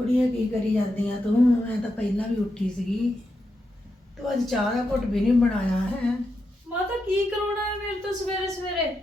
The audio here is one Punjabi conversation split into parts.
ਕੁੜੀਏ ਕੀ ਕਰੀ ਜਾਂਦੀ ਆ ਤੂੰ? ਮੈਂ ਤਾਂ ਪਹਿਲਾਂ ਵੀ ਉੱਠੀ ਸੀਗੀ। ਤੂੰ ਅੱਜ ਚਾਹ ਦਾ ਘੁੱਟ ਵੀ ਨਹੀਂ ਬਣਾਇਆ ਹੈ? ਮਾਤਾ ਕੀ ਕਰਾਉਣਾ ਹੈ ਮੇਰੇ ਤੋਂ ਸਵੇਰੇ ਸਵੇਰੇ?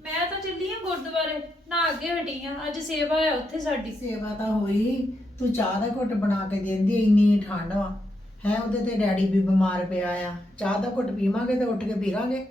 ਮੈਂ ਤਾਂ ਚੱਲੀ ਆ ਗੁਰਦੁਆਰੇ। ਨਾ ਅੱਗੇ ਹਟੀ ਆ। ਅੱਜ ਸੇਵਾ ਹੈ ਉੱਥੇ ਸਾਡੀ। ਸੇਵਾ ਤਾਂ ਹੋਈ। ਤੂੰ ਚਾਹ ਦਾ ਘੁੱਟ ਬਣਾ ਕੇ ਦਿੰਦੀ ਇੰਨੀ ਠੰਡ ਵਾ। ਹੈ ਉਹਦੇ ਤੇ ਡੈਡੀ ਵੀ ਬਿਮਾਰ ਪਿਆ ਆ। ਚਾਹ ਦਾ ਘੁੱਟ ਪੀਵਾਂਗੇ ਤੇ ਉੱਠ ਕੇ ਪੀਵਾਂਗੇ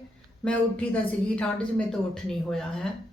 ਮੈਂ ਉੱਠੀ ਤਾਂ ਸੀਗੀ ਠੰਡ 'ਚ ਮੇਰੇ ਤੋਂ ਉੱਠ ਨਹੀਂ ਹੋਇਆ ਹੈ?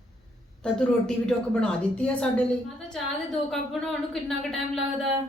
ਤਾਂ ਤੂੰ ਰੋਟੀ ਵੀ ਟੁੱਕ ਬਣਾ ਦਿੱਤੀ ਆ ਸਾਡੇ ਲਈ। ਮੈਂ ਤਾਂ ਚਾਹ ਦੇ ਦੋ ਕੱਪ ਬਣਾਉਣ ਨੂੰ ਕਿੰਨਾ ਕੁ ਟਾਈਮ ਲੱਗਦਾ। ਹੈ?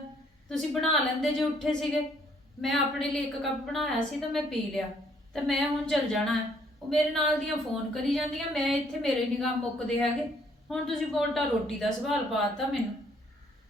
ਤੁਸੀਂ ਬਣਾ ਲੈਂਦੇ ਜੇ ਉੱਠੇ ਸੀਗੇ। ਮੈਂ ਆਪਣੇ ਲਈ ਇੱਕ ਕੱਪ ਬਣਾਇਆ ਸੀ ਤਾਂ ਮੈਂ ਪੀ ਲਿਆ। ਤਾਂ ਮੈਂ ਹੁਣ ਚੱਲ ਜਾਣਾ ਹੈ। ਉਹ ਮੇਰੇ ਨਾਲ ਦੀਆਂ ਫੋਨ ਕਰੀ ਜਾਂਦੀਆਂ। ਮੈਂ ਇੱਥੇ ਮੇਰੇ ਨਹੀਂ ਮੁੱਕਦੇ ਹੈਗੇ। ਹੁਣ ਤੁਸੀਂ ਬੋਲਟਾ ਰੋਟੀ ਦਾ ਸਵਾਲ ਪਾਤਾ ਮੈਨੂੰ।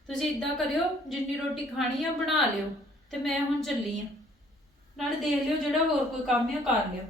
ਤੁਸੀਂ ਇਦਾਂ ਕਰਿਓ, ਜਿੰਨੀ ਰੋਟੀ ਖਾਣੀ ਆ ਬਣਾ ਲਿਓ ਤੇ ਮੈਂ ਹੁਣ ਚੱਲੀ ਆ। ਨਾਲੇ ਦੇਖ ਲਿਓ ਜਿਹੜਾ ਹੋਰ ਕੋਈ ਕੰਮ ਆ, ਕਰ ਲਿਓ।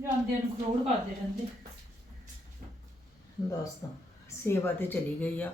ਜਾਂਦੇ ਨੂੰ ਖਰੋੜ ਕਰਦੇ ਰਹਿੰਦੇ। ਦੋਸਤੋ ਸੇਵਾ ਤੇ ਚਲੀ ਗਈ ਆ।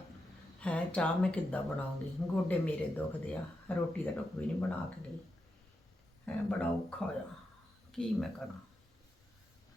ਹੈ ਚਾਹ ਮੈਂ ਕਿੱਦਾਂ ਬਣਾਉਂਗੀ? ਗੋਡੇ ਮੇਰੇ ਦੁਖਦੇ ਆ, ਰੋਟੀ ਦਾ ਟੁੱਕ ਵੀ ਨਹੀਂ ਬਣਾ ਕੇ ਗਈ। ਹੈ ਬੜਾ ਔਖਾ ਹੋਇਆ ਕੀ ਮੈਂ ਕਰਾਂ?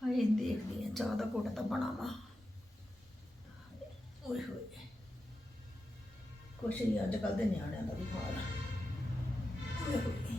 ਆਏ ਦੇਖਦੀ ਆ, ਚਾਹ ਦਾ ਘੁੱਟ ਤਾਂ ਬਣਾਵਾਂ। ਓਏ ਹੋਏ, ਕੁਛ ਨਹੀਂ ਅੱਜ ਕੱਲ ਦੇ ਨਿਆਣਿਆਂ ਦਾ ਵੀ ਹਾਲ ਓਏ ਹੋਏ,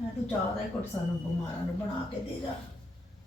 ਮੈਂ ਤੂੰ ਚਾਹ ਦਾ ਹੀ ਘੁੱਟ ਸਾਨੂੰ ਬਿਮਾਰਾਂ ਨੂੰ ਬਣਾ ਕੇ ਦੇ ਜਾ।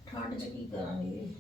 ਠੰਡ 'ਚ ਕੀ ਕਰਾਂਗੇ?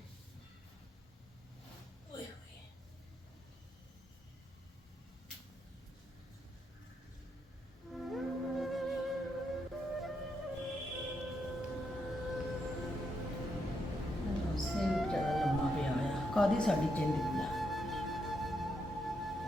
ਆ ਕਾਦੀ ਸਾਡੀ ਜ਼ਿੰਦਗੀ ਆ।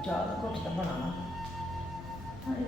ਚਾਹ ਦਾ ਘੁੱਟ ਤਾਂ ਬਣਾ ਹਾਏ।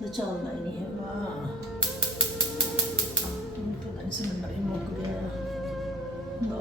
ਤੇ ਚੱਲਦਾ ਹੀ ਨਹੀਂ ਹੈਗਾ। ਤੂੰ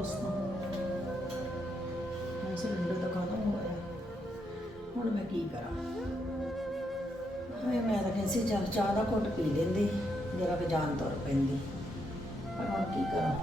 ਦੋਸਤੋ ਮੈਂ ਸਿਲੰਡਰ ਤਾਂ ਖਤਮ ਹੋ ਗਿਆ ਹੁਣ ਮੈਂ ਕੀ ਕਰਾਂ? ਹਾਏ, ਮੈਂ ਤਾਂ ਕਹਿੰਦੀ ਚੱਲ ਚਾਹ ਦਾ ਘੁੱਟ ਪੀ ਲੈਂਦੀ, ਜਰਾ ਕਿ ਜਾਨ ਤੁਰ ਪੈਂਦੀ। ਪਰ ਹੁਣ ਕੀ ਕਰਾਂ?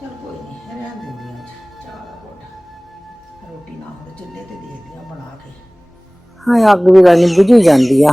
ਚੱਲ ਕੋਈ ਨਹੀਂ ਰਹਿਣ ਦਿੰਦੀ ਅੱਜ, ਚਾਹ ਦਾ ਘੁੱਟ। ਰੋਟੀ ਨਾ ਹੋਵੇ ਚੁੱਲ੍ਹੇ ਤੇ ਦੇਖਦੀ ਆ ਬਣਾ ਕੇ। ਹਾਂ ਅੱਗ ਵੀ ਰਾਨੀ ਬੁਝੀ ਜਾਂਦੀ ਆ।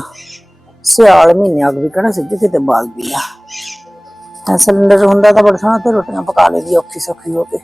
ਸਿਆਲ ਮਹੀਨੇ ਅੱਗ ਵੀ ਕਹਣਾ ਸਿੱਧੇ ਤੇ ਬਾਲਦੀ ਆ। ਐ ਸਿਲੰਡਰ ਹੁੰਦਾ ਤਾਂ ਬੜਾ ਸੋਹਣਾ ਤੇ ਰੋਟੀਆਂ ਪਕਾ ਲਈਦੀ ਔਖੀ ਸੌਖੀ ਹੋ ਕੇ।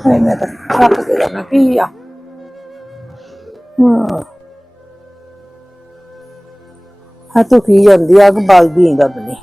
ਹਾਏ, ਮੈਂ ਤਾਂ ਥੱਕ ਕੇ ਜਾਣਾ, ਕੀ ਆ? ਹਾਂ। ਹਾਂ ਤੂੰ ਕੀ ਜਾਂਦੀ ਆ ਕਿ ਬਲਦੀ ਨਹੀਂ ਦੱਬਣੀ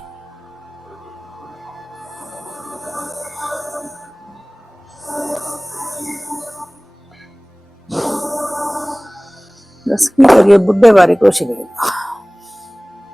ਦੱਸ ਕੀ ਕਰੀਏ ਬੁੱਢੇ ਬਾਰੇ ਕੁਛ ਨਹੀਂ।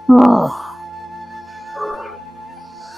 ਹਾਂ।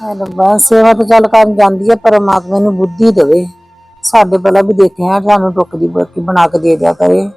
ਹਾਂ ਰੱਬਾ, ਸੇਵਾ ਤਾਂ ਚੱਲ ਕਰਨ ਜਾਂਦੀ ਹੈ, ਪਰਮਾਤਮਾ ਨੂੰ ਬੁੱਧੀ ਦੇਵੇ। ਸਾਡੇ ਪਹਿਲਾਂ ਵੀ ਦੇਖਿਆ ਸਾਨੂੰ ਟੁੱਕਦੀ ਬਰਕੀ ਬਣਾ ਕੇ ਦੇ ਦਿਆ ਕਰੇ।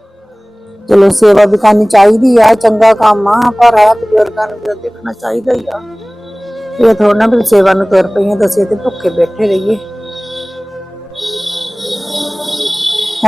ਚਲੋ, ਸੇਵਾ ਵੀ ਕਰਨੀ ਚਾਹੀਦੀ ਆ, ਚੰਗਾ ਕੰਮ ਆ, ਪਰ ਆ ਬਜ਼ੁਰਗਾਂ ਨੂੰ ਵੀ ਦੇਖਣਾ ਚਾਹੀਦਾ ਹੀ ਆ। ਇਹ ਥੋੜਾ ਨਾ ਵੀ ਸੇਵਾ ਨੂੰ ਤੁਰ ਪਈਆਂ, ਤਾਂ ਅਸੀਂ ਤੇ ਭੁੱਖੇ ਬੈਠੇ ਰਹੀਏ।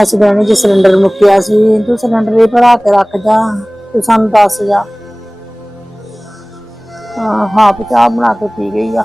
ਅਸੀਂ ਕਹਿੰਦੇ ਜੇ ਸਿਲੰਡਰ ਮੁੱਕਿਆ ਸੀ, ਤੂੰ ਸਿਲੰਡਰ ਹੀ ਭਰਾ ਕੇ ਰੱਖ ਜਾ, ਤੂੰ ਸਾਨੂੰ ਦੱਸ ਜਾ। ਹਾਂ ਹਾਂ ਚਾਹ ਬਣਾ ਕੇ ਪੀ ਗਈ ਆ।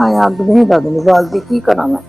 ਹਾਂ ਅੱਗ ਨਹੀਂ ਲੱਗਣੀ ਬਾਲਦੀ, ਕੀ ਕਰਾਂ ਮੈਂ?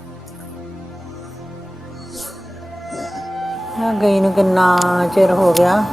ਹਾਂ ਗਈ ਨੂੰ ਕਿੰਨਾ ਚਿਰ ਹੋ ਗਿਆ।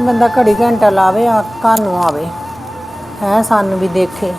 ਬੰਦਾ ਘੜੀ ਘੰਟਾ ਲਾਵੇ ਆ ਘਰ ਨੂੰ ਆਵੇ। ਹੈ, ਸਾਨੂੰ ਵੀ ਦੇਖੇ।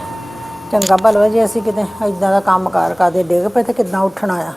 ਚੰਗਾ ਭਲਾ ਜੇ ਅਸੀਂ ਕਿਤੇ ਇਦਾਂ ਦਾ ਕੰਮ ਕਾਰ ਕਰਦੇ ਡਿੱਗ ਪਏ ਤੇ ਕਿੱਦਾਂ ਉੱਠਣਾ ਆ।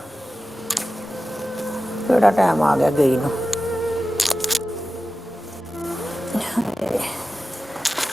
ਕਿਹੜਾ ਟਾਈਮ ਆ ਗਿਆ ਗਈ ਨੂੰ।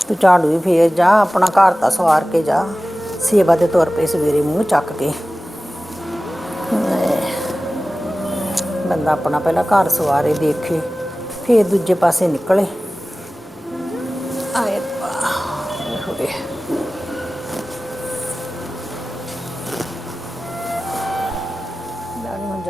ਤੂੰ ਝਾੜੂ ਵੀ ਫੇਰ ਜਾ, ਆਪਣਾ ਘਰ ਤਾਂ ਸਵਾਰ ਕੇ ਜਾ। ਸੇਵਾ ਦੇ ਤੁਰ ਪਏ ਸਵੇਰੇ ਮੂੰਹ ਚੱਕ ਕੇ। ਬੰਦਾ ਆਪਣਾ ਪਹਿਲਾਂ ਘਰ ਸਵਾਰੇ, ਦੇਖੇ, ਫੇਰ ਦੂਜੇ ਪਾਸੇ ਨਿਕਲੇ। ਆਏ ਹੋਏ।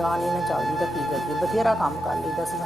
ਮੈਂ ਹੀ ਨਾ ਚੱਲਦੀ ਤਾਂ ਕੀ ਕਰੀਏ? ਬਥੇਰਾ ਕੰਮ ਕਰ ਲਈ ਦੱਸਦਾ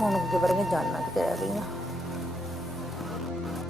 ਹੁਣ ਅੱਗੇ ਵਰਗੇ ਜਾਣਾ ਕਿਤੇ ਰਹਿ ਗਈਆਂ।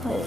ਹਾਏ।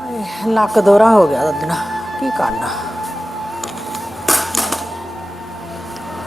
ਹਾਏ ਲੱਕ ਦੋਰਾ ਹੋ ਗਿਆ ਦੱਦਣਾ ਕੀ ਕਰਨਾ?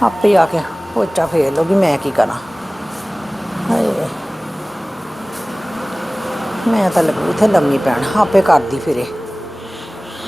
ਆਪੇ ਆ ਕੇ ਪੋਚਾ ਫੇਰ ਲੋਗੀ ਮੈਂ ਕੀ ਕਰਾਂ। ਹਾਏ। ਮੈਂ ਤਾਂ ਲੱਗੂ ਇੱਥੇ ਲੰਮੀ ਪੈਣ, ਆਪੇ ਕਰਦੀ ਫਿਰੇ।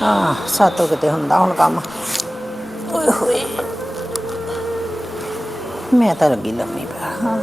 ਹਾਂ, ਸਾਤੋਂ ਕਿਤੇ ਹੁੰਦਾ ਹੁਣ ਕੰਮ। ਓਏ ਹੋਏ। ਮੈਂ ਤਾਂ ਲੱਗੀ ਲੰਮੀ ਪਿਆ ਹਾਂ।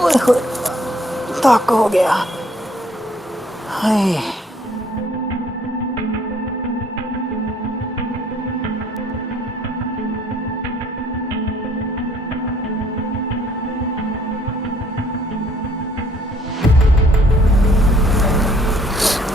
ਓਏ ਹੋਏ। ਤੱਕ ਹੋ ਗਿਆ। ਹਾਏ।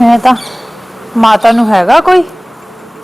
ਮੈਂ ਤਾਂ ਮਾਤਾ ਨੂੰ ਹੈਗਾ ਕੋਈ?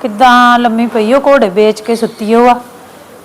ਕਿੱਦਾਂ ਲੰਮੀ ਪਈ ਉਹ ਘੋੜੇ ਵੇਚ ਕੇ ਸੁੱਤੀ ਉਹ ਆ।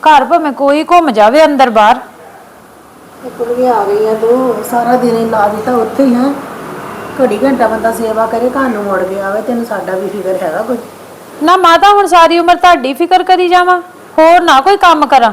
ਘਰ ਭਾਵੇਂ ਕੋਈ ਘੁੰਮ ਜਾਵੇ ਅੰਦਰ ਬਾਹਰ। ਕੁਲ ਵੀ ਆ ਗਈ ਆ ਤੂੰ ਸਾਰਾ ਦਿਨ ਹੀ ਲਾ ਦਿੱਤਾ ਉੱਥੇ ਹੀ ਹੈ। ਘੜੀ ਘੰਟਾ ਬੰਦਾ ਸੇਵਾ ਕਰੇ ਘਰ ਨੂੰ ਮੁੜ ਗਿਆ ਵੇ ਤੈਨੂੰ ਸਾਡਾ ਵੀ ਫਿਕਰ ਹੈਗਾ ਕੋਈ। ਨਾ ਮਾਤਾ ਹੁਣ ਸਾਰੀ ਉਮਰ ਤੁਹਾਡੀ ਫਿਕਰ ਕਰੀ ਜਾਵਾਂ। ਹੋਰ ਨਾ ਕੋਈ ਕੰਮ ਕਰਾਂ।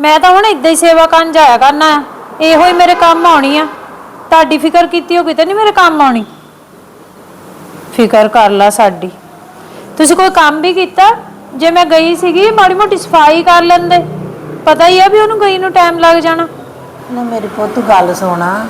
ਮੈਂ ਤਾਂ ਹੁਣ ਇਦਾਂ ਹੀ ਸੇਵਾ ਕਰਨ ਜਾਇਆ ਕਰਨਾ ਆ। ਇਹੋ ਹੀ ਮੇਰੇ ਕੰਮ ਆਉਣੀ ਆ। ਤੁਹਾਡੀ ਫਿਕਰ ਕੀਤੀ ਹੋਗੀ ਤੇ ਨਹੀਂ ਮੇਰੇ ਕੰਮ ਆਉਣੀ। ਫਿਕਰ ਕਰ ਲਾ ਸਾਡੀ। ਤੁਸੀਂ ਕੋਈ ਕੰਮ ਵੀ ਕੀਤਾ? ਜੇ ਮੈਂ ਗਈ ਸੀਗੀ, ਮਾੜੀ ਮੋਟੀ ਸਫ਼ਾਈ ਕਰ ਲੈਂਦੇ। ਪਤਾ ਹੀ ਆ ਵੀ ਉਹਨੂੰ ਗਈ ਨੂੰ ਟਾਈਮ ਲੱਗ ਜਾਣਾ। ਨਾ ਮੇਰੀ ਪੁੱਤ, ਗੱਲ ਸੁਣਾ।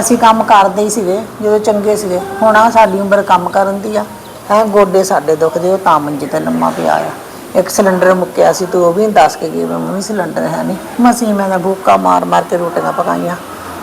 ਅਸੀਂ ਕੰਮ ਕਰਦੇ ਹੀ ਸੀਗੇ, ਜਦੋਂ ਚੰਗੇ ਸੀਗੇ। ਹੁਣ ਆ ਸਾਡੀ ਉਮਰ ਕੰਮ ਕਰਨ ਦੀ ਆ। ਹੈ, ਗੋਡੇ ਸਾਡੇ ਦੁਖਦੇ ਉਹ ਤਾਂ ਮੰਜੇ ਤੇ ਲੰਮਾ ਪਿਆ ਆ। ਇੱਕ ਸਿਲੰਡਰ ਮੁੱਕਿਆ ਸੀ, ਤੂੰ ਉਹ ਵੀ ਦੱਸ ਕੇ ਗਈ, ਵੀ ਮੰਮੀ ਸਿਲੰਡਰ ਹੈ ਨਹੀਂ ਮਸੀਂ ਮੈਂ ਤਾਂ ਭੁੱਖਾ ਮਾਰ ਮਾਰ ਕੇ ਰੋਟੀਆਂ ਪਕਾਈਆਂ।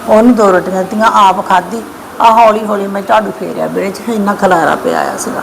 ਉਹਨੂੰ ਦੋ ਰੋਟੀਆਂ ਦਿੱਤੀਆਂ, ਆਪ ਖਾਧੀ। ਆ ਹੌਲੀ ਹੌਲੀ ਮੈਂ ਝਾੜੂ ਫੇਰਿਆ ਵਿਹੜੇ 'ਚ ਇੰਨਾ ਖਲਾਰਾ ਪਿਆ ਆ ਸੀਗਾ।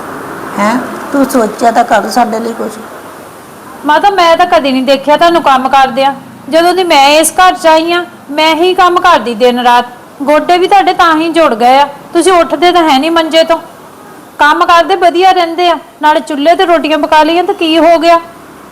ਹੈ? ਤੂੰ ਸੋਚਿਆ ਤਾਂ ਕਰ ਸਾਡੇ ਲਈ ਕੁਝ ਮਾਤਾ, ਮੈਂ ਤਾਂ ਕਦੇ ਨਹੀਂ ਦੇਖਿਆ ਤੁਹਾਨੂੰ ਕੰਮ ਕਰਦਿਆਂ ਜਦੋਂ ਦੀ ਮੈਂ ਇਸ ਘਰ ਚ ਆਈ ਆ, ਮੈਂ ਹੀ ਕੰਮ ਕਰਦੀ ਦਿਨ ਰਾਤ। ਗੋਡੇ ਵੀ ਤੁਹਾਡੇ ਤਾਂ ਹੀ ਜੁੜ ਗਏ ਆ। ਤੁਸੀਂ ਉੱਠਦੇ ਤਾਂ ਹੈ ਨਹੀਂ ਮੰਜੇ ਤੋਂ। ਕੰਮ ਕਰਦੇ ਵਧੀਆ ਰਹਿੰਦੇ ਆ। ਨਾਲੇ ਚੁੱਲ੍ਹੇ ਤੇ ਰੋਟੀਆਂ ਪਕਾ ਲਈਆਂ ਤਾਂ ਕੀ ਹੋ ਗਿਆ?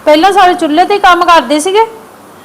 ਪਹਿਲਾਂ ਸਾਰੇ ਚੁੱਲ੍ਹੇ ਤੇ ਹੀ ਕੰਮ ਕਰਦੇ ਸੀਗੇ।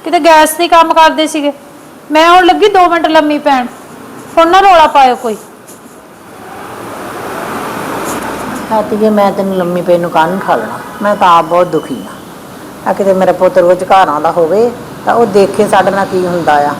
ਕਿਤੇ ਗੈਸ ਤੇ ਹੀ ਕੰਮ ਕਰਦੇ ਸੀਗੇ। ਮੈਂ ਹੁਣ ਲੱਗੀ 2 ਮਿੰਟ ਲੰਮੀ ਪੈਣ। ਹੁਣ ਨਾ ਰੋਲਾ ਪਾਇਓ ਕੋਈ। ਆਤੀਏ ਮੈਂ ਤੈਨੂੰ ਲੰਮੀ ਪਈ ਨੂੰ ਕੰਨ ਠਾਲਣਾ ਮੈਂ ਤਾਂ ਆਪ ਬਹੁਤ ਦੁਖੀ ਆ ਆ ਕਿਤੇ ਮੇਰਾ ਪੁੱਤ ਰੋਜ਼ ਘਰ ਆਉਂਦਾ ਹੋਵੇ, ਤਾਂ ਉਹ ਦੇਖੇ ਸਾਡੇ ਨਾਲ ਕੀ ਹੁੰਦਾ ਆ।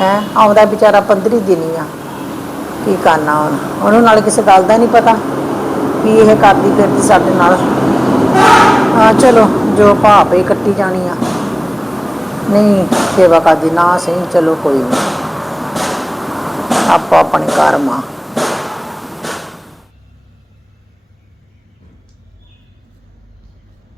ਹੈ? ਆਉਂਦਾ ਵਿਚਾਰਾ 15 ਦਿਨੀ ਆ। ਕੀ ਕਰਨਾ ਹੁਣ? ਉਹਨੂੰ ਨਾਲ ਕਿਸੇ ਗੱਲ ਦਾ ਨਹੀਂ ਪਤਾ ਵੀ ਇਹ ਕਰਦੀ ਫਿਰਦੀ ਸਾਡੇ ਨਾਲ। ਹਾਂ, ਚਲੋ, ਜੋ ਭਾਪ ਹੀ ਕੱਟੀ ਜਾਣੀ ਆ। ਨਹੀਂ, ਸੇਵਾ ਕਰਦੀ, ਨਾ ਸਹੀ, ਚਲੋ ਕੋਈ ਨਹੀਂ। ਆਪੋ ਆਪਣੇ ਕਰਮ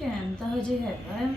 ਟਾਈਮ ਤਾਂ ਹਜੇ ਹੈਗਾ ਆ।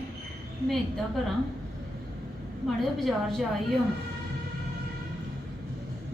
ਮੈਂ ਇਦਾਂ ਕਰਾਂ। ਮਾੜੇ ਬਾਜ਼ਾਰ ਜਾ ਆਈ ਹਾਂ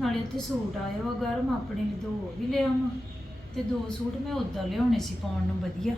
ਨਾਲੇ ਉੱਥੇ ਸੂਟ ਆਇਆ ਵਾ ਗਰਮ, ਆਪਣੇ ਲਈ ਦੋ ਉਹ ਵੀ ਲੈ ਆਵਾਂ ਤੇ ਦੋ ਸੂਟ ਮੈਂ ਉਦਾਂ ਲਿਆਉਣੇ ਸੀ ਪਾਉਣ ਨੂੰ ਵਧੀਆ।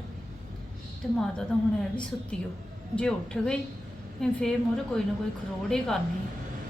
ਤੇ ਮਾਤਾ ਤਾਂ ਹੁਣ ਇਹ ਵੀ ਸੁੱਤੀ ਹੋ ਜੇ ਉੱਠ ਗਈ, ਮੈਂ ਫੇਰ ਮੋਰੇ ਕੋਈ ਨਾ ਕੋਈ ਖਰੋੜੇ ਕਰਨੀ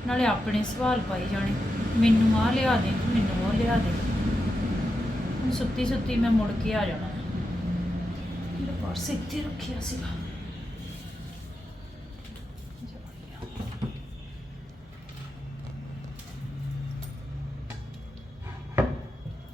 ਨਾਲੇ ਆਪਣੇ ਸਵਾਲ ਪਾਈ ਜਾਣੇ। ਮੈਨੂੰ ਆਹ ਲਿਆ ਦੇ, ਮੈਨੂੰ ਉਹ ਲਿਆ ਦੇ। ਹੁਣ ਸੁੱਤੀ ਸੁੱਤੀ ਮੈਂ ਮੁੜ ਕੇ ਆ ਜਾਣਾ। ਮੇਰਾ ਪਰਸ ਇੱਥੇ ਰੱਖਿਆ ਸੀਗਾ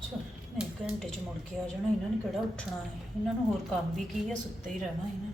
ਚਲ ਮੈਂ ਘੰਟੇ ਚ ਮੁੜ ਕੇ ਆ ਜਾਣਾ ਇਹਨਾਂ ਨੇ ਕਿਹੜਾ ਉੱਠਣਾ ਹੈ? ਇਹਨਾਂ ਨੂੰ ਹੋਰ ਕੰਮ ਵੀ ਕੀ ਹੈ ਸੁੱਤੇ ਹੀ ਰਹਿਣਾ ਇਹਨਾਂ ਨੇ।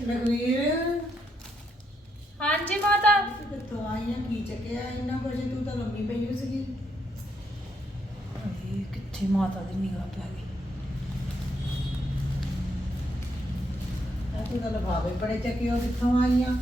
ਲਖਵੀਰ? ਹਾਂਜੀ ਮਾਤਾ। ਕਿੱਥੋਂ ਆਈਆਂ ਕੀ ਚੱਕਿਆ ਇੰਨਾ ਕੁਝ ਤੂੰ ਤਾਂ ਲੰਮੀ ਪਈ ਹੋ ਸੀਗੀ ਇਹ ਕਿੱਥੇ ਮਾਤਾ ਦੀ ਨਿਗਾਹ ਪੈ ਗਈ। ਆ ਤੂੰ ਤਾਂ ਲਫਾਵੇ ਬੜੇ ਚੱਕਿਓ ਕਿੱਥੋਂ ਆਈਆਂ?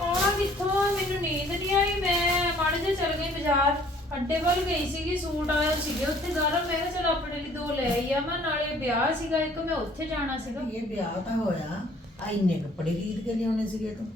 ਆਉਣਾ ਕਿੱਥੋਂ ਆ? ਮੈਨੂੰ ਨੀਂਦ ਨਹੀਂ ਆਈ ਮੈਂ ਮਾੜੇ ਜਿਹਾ ਚਲ ਗਈ ਬਾਜ਼ਾਰ। ਅੱਡੇ ਵੱਲ ਗਈ ਸੀਗੀ ਸੂਟ ਆਇਆ ਸੀਗੇ ਉੱਥੇ ਗਰਮ ਮੈਂ ਕਿਹਾ ਚਲ ਆਪਣੇ ਲਈ ਦੋ ਲੈ ਆਈ ਆ। ਮੈਂ ਨਾਲੇ ਵਿਆਹ ਸੀਗਾ ਇੱਕ ਮੈਂ ਉੱਥੇ ਜਾਣਾ ਸੀਗਾ। ਇਹ ਵਿਆਹ ਤਾਂ ਹੋਇਆ। ਆ ਇੰਨੇ ਕੱਪੜੇ ਖਰੀਦ ਕੇ ਲਿਆਉਣੇ ਸੀਗੇ ਤੂੰ।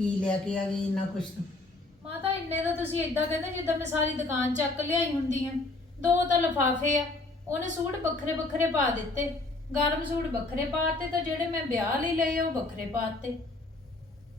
ਕੀ ਲੈ ਕੇ ਆ ਗਈ ਇੰਨਾ ਕੁਛ ਤੂੰ? ਮਾਤਾ ਇੰਨੇ ਦਾ ਤੁਸੀਂ ਇਦਾਂ ਕਹਿੰਦੇ ਜਿੱਦਾਂ ਮੈਂ ਸਾਰੀ ਦੁਕਾਨ ਚੱਕ ਲਿਆਈ ਹੁੰਦੀ ਆ। ਦੋ ਤਾਂ ਲਫਾਫੇ ਆ। ਉਹਨੇ ਸੂਟ ਵੱਖਰੇ ਵੱਖਰੇ ਪਾ ਦਿੱਤੇ। ਗਰਮ ਸੂਟ ਵੱਖਰੇ ਪਾਤੇ ਤਾਂ ਜਿਹੜੇ ਮੈਂ ਵਿਆਹ ਲਈ ਲਏ ਆ ਉਹ ਵੱਖਰੇ ਪਾਤੇ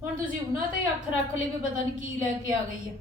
ਹੁਣ ਤੁਸੀਂ ਉਹਨਾਂ ਤੇ ਹੀ ਅੱਖ ਰੱਖ ਲਈ ਵੀ ਪਤਾ ਨਹੀਂ ਕੀ ਲੈ ਕੇ ਆ ਗਈ ਆ।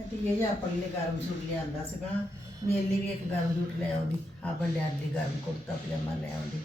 ਅਤੀ ਇਹ ਆਪਣੇ ਲਈ ਗਰਮ ਸੂਟ ਲਿਆਂਦਾ ਸੀਗਾ। ਮੇਰੇ ਲਈ ਵੀ ਇੱਕ ਗਰਮ ਸੂਟ ਲੈ ਆਉਂਦੀ। ਆ ਬੰਡਿਆਂ ਲਈ ਗਰਮ ਕੁੜਤਾ ਪਜਾਮਾ ਲੈ ਆਉਂਦੀ।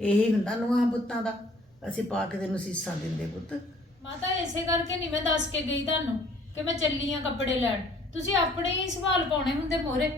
ਇਹੀ ਹੁੰਦਾ ਨੂੰਹਾਂ ਪੁੱਤਾਂ ਦਾ। ਅਸੀਂ ਪਾ ਕੇ ਤੈਨੂੰ ਸੀਸਾਂ ਦਿੰਦੇ ਪੁੱਤ। ਮਾਤਾ, ਇਸੇ ਕਰਕੇ ਨਹੀਂ ਮੈਂ ਦੱਸ ਕੇ ਗਈ ਤੁਹਾਨੂੰ ਕਿ ਮੈਂ ਚੱਲੀ ਆ ਕੱਪੜੇ ਲੈਣ। ਤੁਸੀਂ ਆਪਣੇ ਹੀ ਸਵਾਲ ਪਾਉਣੇ ਹੁੰਦੇ ਮੋਰੇ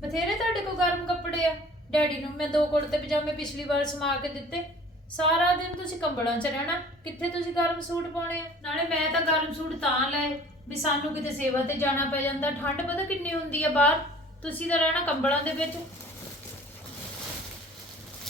ਬਥੇਰੇ ਤੁਹਾਡੇ ਕੋਲ ਗਰਮ ਕੱਪੜੇ ਆ। ਡੈਡੀ ਨੂੰ ਮੈਂ ਦੋ ਕੁੜਤੇ ਪਜਾਮੇ ਪਿਛਲੀ ਵਾਰ ਸਮਾ ਕੇ ਦਿੱਤੇ। ਸਾਰਾ ਦਿਨ ਤੁਸੀਂ ਕੰਬਲਾਂ 'ਚ ਰਹਿਣਾ। ਕਿੱਥੇ ਤੁਸੀਂ ਗਰਮ ਸੂਟ ਪਾਉਣੇ ਆ? ਨਾਲੇ ਮੈਂ ਤਾਂ ਗਰਮ ਸੂਟ ਤਾਂ ਲਏ। ਵੀ ਸਾਨੂੰ ਕਿਤੇ ਸੇਵਾ ਤੇ ਜਾਣਾ ਪੈ ਜਾਂਦਾ। ਠੰਡ ਪਤਾ ਕਿੰਨੀ ਹੁੰਦੀ ਆ ਬਾਹਰ। ਤੁਸੀਂ ਤਾਂ ਰਹਿਣਾ ਕੰਬਲਾਂ ਦੇ ਵਿੱਚ।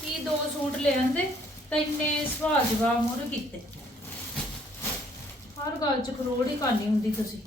ਕੀ ਦੋ ਸੂਟ ਲੈ ਆਂਦੇ ਤਾਂ ਇੰਨੇ ਸਵਾਲ ਜਵਾਬ ਮੁਰ ਕੀਤੇ। ਹਰ ਗੱਲ ਚ ਖਰੋੜ ਹੀ ਕਰਨੀ ਹੁੰਦੀ ਤੁਸੀਂ।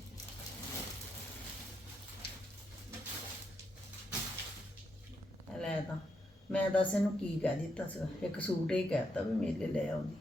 ਲੈ ਤਾਂ, ਮੈਂ ਦੱਸ ਇਹਨੂੰ ਕੀ ਕਹਿ ਦਿੱਤਾ ਸੀ ਇੱਕ ਸੂਟ ਹੀ ਕਹਿਤਾ ਵੀ ਮੇਰੇ ਲਈ ਲੈ ਆਉਂਦੀ।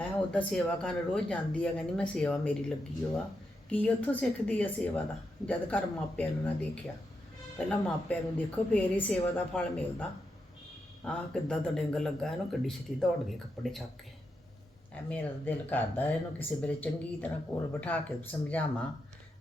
ਹੈ ਉਹਦਾ ਸੇਵਾ ਕਰਨ ਰੋਜ਼ ਜਾਂਦੀ ਆ, ਕਹਿੰਦੀ ਮੈਂ ਸੇਵਾ ਮੇਰੀ ਲੱਗੀ ਹੋਆ ਕੀ ਉੱਥੋਂ ਸਿੱਖਦੀ ਆ ਸੇਵਾ ਦਾ, ਜਦ ਘਰ ਮਾਪਿਆਂ ਨੂੰ ਨਾ ਦੇਖਿਆ। ਪਹਿਲਾਂ ਮਾਪਿਆਂ ਨੂੰ ਦੇਖੋ, ਫੇਰ ਹੀ ਸੇਵਾ ਦਾ ਫਲ ਮਿਲਦਾ। ਆਹ ਕਿੱਦਾਂ ਤਾਂ ਡਿੰਗ ਲੱਗਾ ਇਹਨੂੰ, ਕਿੱਡੀ ਛੇਤੀ ਦੌੜ ਗਏ ਕੱਪੜੇ ਛੱਕ ਕੇ। ਐ ਮੇਰਾ ਦਿਲ ਕਰਦਾ ਇਹਨੂੰ ਕਿਸੇ ਵੇਲੇ ਚੰਗੀ ਤਰ੍ਹਾਂ ਕੋਲ ਬਿਠਾ ਕੇ ਸਮਝਾਵਾਂ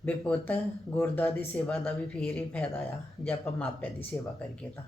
ਵੀ ਪੁੱਤ ਗੁਰਦਾ ਦੀ ਸੇਵਾ ਦਾ ਵੀ ਫੇਰ ਹੀ ਫਾਇਦਾ ਆ, ਜੇ ਆਪਾਂ ਮਾਪਿਆਂ ਦੀ ਸੇਵਾ ਕਰੀਏ ਤਾਂ।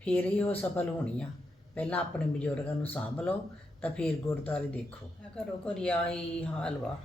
ਫੇਰ ਹੀ ਉਹ ਸਫਲ ਹੋਣੀ ਆ। ਪਹਿਲਾਂ ਆਪਣੇ ਬਜ਼ੁਰਗਾਂ ਨੂੰ ਸਾਂਭ ਲਓ, ਤਾਂ ਫੇਰ ਗੁਰਦਾਰੇ ਦੇਖੋ। ਮੈਂ ਘਰੋਂ ਘਰੀ ਆਹੀ ਹਾਲ ਵਾ।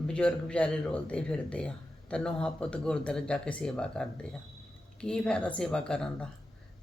ਬਜ਼ੁਰਗ ਵਿਚਾਰੇ ਰੋਲਦੇ ਫਿਰਦੇ ਆ, ਤਾਂ ਨੋਹਾ ਪੁੱਤ ਗੁਰਦਾਰੇ ਜਾ ਕੇ ਸੇਵਾ ਕਰਦੇ ਆ। ਕੀ ਫਾਇਦਾ ਸੇਵਾ ਕਰਨ ਦਾ,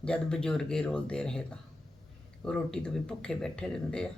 ਜਦ ਬਜ਼ੁਰਗ ਰੋਲਦੇ ਰਹੇ ਤਾਂ। ਉਹ ਰੋਟੀ ਤੋਂ ਵੀ ਭੁੱਖੇ ਬੈਠੇ ਰਹਿੰਦੇ ਆ।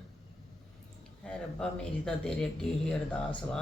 ਹੈ ਰੱਬਾ ਮੇਰੀ ਤਾਂ ਤੇਰੇ ਅੱਗੇ ਹੀ ਅਰਦਾਸ ਵਾ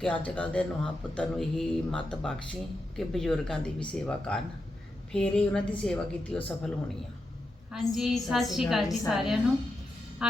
ਕਿ ਅੱਜ ਕੱਲ ਦੇ ਨੋਹਾਂ ਪੁੱਤਰ ਨੂੰ ਇਹੀ ਮਤ ਬਖਸ਼ੀ ਕਿ ਬਜ਼ੁਰਗਾਂ ਦੀ ਵੀ ਸੇਵਾ ਕਰਨ। ਫੇਰ ਹੀ ਉਹਨਾਂ ਦੀ ਸੇਵਾ ਕੀਤੀ ਉਹ ਸਫਲ ਹੋਣੀ ਆ। ਹਾਂਜੀ ਸਤਿ ਸ਼੍ਰੀ ਅਕਾਲ ਜੀ ਸਾਰਿਆਂ ਨੂੰ।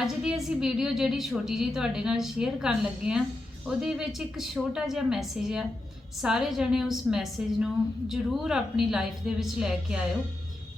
ਅੱਜ ਦੀ ਅਸੀਂ ਵੀਡੀਓ ਜਿਹੜੀ ਛੋਟੀ ਜੀ ਤੁਹਾਡੇ ਨਾਲ ਸ਼ੇਅਰ ਕਰਨ ਲੱਗੇ ਆ ਉਹਦੇ ਵਿੱਚ ਇੱਕ ਛੋਟਾ ਜਿਹਾ ਮੈਸੇਜ ਆ। ਸਾਰੇ ਜਣੇ ਉਸ ਮੈਸੇਜ ਨੂੰ ਜਰੂਰ ਆਪਣੀ ਲਾਈਫ ਦੇ ਵਿੱਚ ਲੈ ਕੇ ਆਇਓ।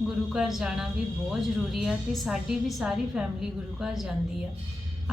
ਗੁਰੂ ਘਰ ਜਾਣਾ ਵੀ ਬਹੁਤ ਜ਼ਰੂਰੀ ਆ ਤੇ ਸਾਡੀ ਵੀ ਸਾਰੀ ਫੈਮਿਲੀ ਗੁਰੂ ਘਰ ਜਾਂਦੀ ਆ।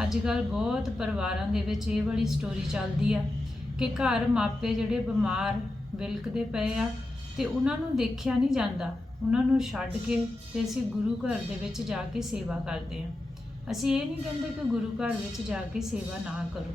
ਅੱਜ ਕੱਲ ਬਹੁਤ ਪਰਿਵਾਰਾਂ ਦੇ ਵਿੱਚ ਇਹ ਵਾਲੀ ਸਟੋਰੀ ਚੱਲਦੀ ਆ ਕਿ ਘਰ ਮਾਪੇ ਜਿਹੜੇ ਬਿਮਾਰ ਵਿਲਕਦੇ ਪਏ ਆ ਤੇ ਉਹਨਾਂ ਨੂੰ ਦੇਖਿਆ ਨਹੀਂ ਜਾਂਦਾ। ਉਹਨਾਂ ਨੂੰ ਛੱਡ ਕੇ ਤੇ ਅਸੀਂ ਗੁਰੂ ਘਰ ਦੇ ਵਿੱਚ ਜਾ ਕੇ ਸੇਵਾ ਕਰਦੇ ਹਾਂ ਅਸੀਂ ਇਹ ਨਹੀਂ ਕਹਿੰਦੇ ਕਿ ਗੁਰੂ ਘਰ ਵਿੱਚ ਜਾ ਕੇ ਸੇਵਾ ਨਾ ਕਰੋ,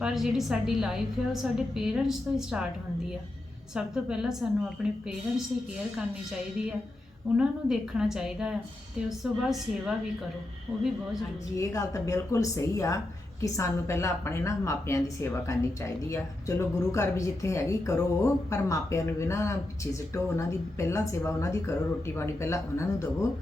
ਪਰ ਜਿਹੜੀ ਸਾਡੀ ਲਾਈਫ ਹੈ ਉਹ ਸਾਡੇ ਪੇਰੈਂਟਸ ਤੋਂ ਹੀ ਸਟਾਰਟ ਹੁੰਦੀ ਆ। ਸਭ ਤੋਂ ਪਹਿਲਾਂ ਸਾਨੂੰ ਆਪਣੇ ਪੇਰੈਂਟਸ ਦੀ ਕੇਅਰ ਕਰਨੀ ਚਾਹੀਦੀ ਆ ਉਹਨਾਂ ਨੂੰ ਦੇਖਣਾ ਚਾਹੀਦਾ ਆ ਤੇ ਉਸ ਤੋਂ ਬਾਅਦ ਸੇਵਾ ਵੀ ਕਰੋ, ਉਹ ਵੀ ਬਹੁਤ ਜ਼ਰੂਰੀ ਹਾਂਜੀ, ਇਹ ਗੱਲ ਤਾਂ ਬਿਲਕੁਲ ਸਹੀ ਆ ਕਿ ਸਾਨੂੰ ਪਹਿਲਾਂ ਆਪਣੇ ਨਾ ਮਾਪਿਆਂ ਦੀ ਸੇਵਾ ਕਰਨੀ ਚਾਹੀਦੀ ਆ। ਚਲੋ ਗੁਰੂ ਘਰ ਵੀ ਜਿੱਥੇ ਹੈਗੀ ਕਰੋ, ਪਰ ਮਾਪਿਆਂ ਨੂੰ ਵੀ ਨਾ ਪਿੱਛੇ ਸਿੱਟੋ, ਉਹਨਾਂ ਦੀ ਪਹਿਲਾਂ ਸੇਵਾ ਉਹਨਾਂ ਦੀ ਕਰੋ, ਰੋਟੀ ਪਾਣੀ ਪਹਿਲਾਂ ਉਹਨਾਂ ਨੂੰ ਦਿਵੋ,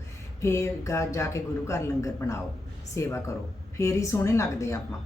ਫੇਰ ਗਾ- ਜਾ ਕੇ ਗੁਰੂ ਘਰ ਲੰਗਰ ਬਣਾਓ, ਸੇਵਾ ਕਰੋ, ਫੇਰ ਹੀ ਸੋਹਣੇ ਲੱਗਦੇ ਆਪਾਂ।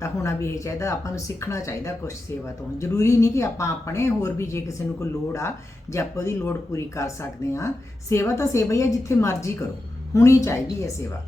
ਤਾਂ ਹੋਣਾ ਵੀ ਇਹ ਚਾਹੀਦਾ ਆਪਾਂ ਨੂੰ ਸਿੱਖਣਾ ਚਾਹੀਦਾ ਕੁਝ ਸੇਵਾ ਤੋਂ। ਜ਼ਰੂਰੀ ਨਹੀਂ ਕਿ ਆਪਾਂ ਆਪਣੇ ਹੋਰ ਵੀ ਜੇ ਕਿਸੇ ਨੂੰ ਕੋਈ ਲੋੜ ਆ ਜੇ ਆਪਾਂ ਉਹਦੀ ਲੋੜ ਪੂਰੀ ਕਰ ਸਕਦੇ ਆ। ਸੇਵਾ ਤਾਂ ਸੇਵਾ ਹੀ ਆ ਜਿੱਥੇ ਮਰਜ਼ੀ ਕਰੋ। ਹੋਣੀ ਚਾਹੀਦੀ ਹੈ ਸੇਵਾ।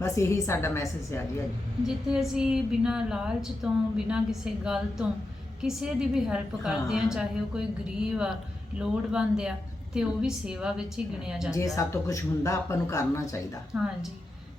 ਬਸ ਇਹੀ ਸਾਡਾ ਮੈਸੇਜ ਹੈ ਜੀ ਅੱਜ। ਜਿੱਥੇ ਅਸੀਂ ਬਿਨਾਂ ਲਾਲਚ ਤੋਂ ਬਿਨਾਂ ਕਿਸੇ ਗੱਲ ਤੋਂ ਕਿਸੇ ਦੀ ਵੀ ਹੈਲਪ ਕਰਦੇ ਆ। ਚਾਹੇ ਉਹ ਕੋਈ ਗਰੀਬ ਆ ਲੋੜਵੰਦ ਆ ਤੇ ਉਹ ਵੀ ਸੇਵਾ ਵਿੱਚ ਹੀ ਗਿਣਿਆ ਜਾਂਦਾ ਜੇ। ਸਭ ਤੋਂ ਕੁਝ ਹੁੰਦਾ ਆਪਾਂ ਨੂੰ ਕਰਨਾ ਚਾਹੀਦਾ। ਹਾਂਜੀ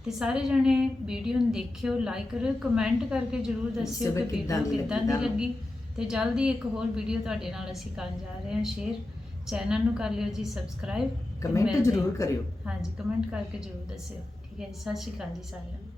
ਤੇ ਸਾਰੇ ਜਣੇ ਵੀਡੀਓ ਨੂੰ ਦੇਖਿਓ ਲਾਈਕ ਕਰਿਓ ਕਮੈਂਟ ਕਰਕੇ ਜਰੂਰ ਦੱਸਿਓ ਕਿ ਵੀਡੀਓ ਕਿੱਦਾਂ ਦੀ। ਲੱਗੀ ਤੇ ਜਲਦੀ ਇੱਕ ਹੋਰ ਵੀਡੀਓ ਤੁਹਾਡੇ ਨਾਲ ਅਸੀਂ ਕਰਨ ਜਾ ਰਹੇ ਹਾਂ। ਸ਼ੇਅਰ ਚੈਨਲ ਨੂੰ ਕਰ ਲਿਓ ਜੀ ਸਬਸਕ੍ਰਾਈਬ ਕਮੈਂਟ ਜ਼ਰੂਰ ਕਰਿਓ। ਹਾਂਜੀ ਕਮੈਂਟ ਕਰਕੇ ਜ਼ਰੂਰ ਦੱਸਿਓ। ਠੀਕ ਹੈ ਜੀ ਸਤਿ ਸ਼੍ਰੀ ਅਕਾਲ ਜੀ ਸਾਰਿਆਂ ਨੂੰ।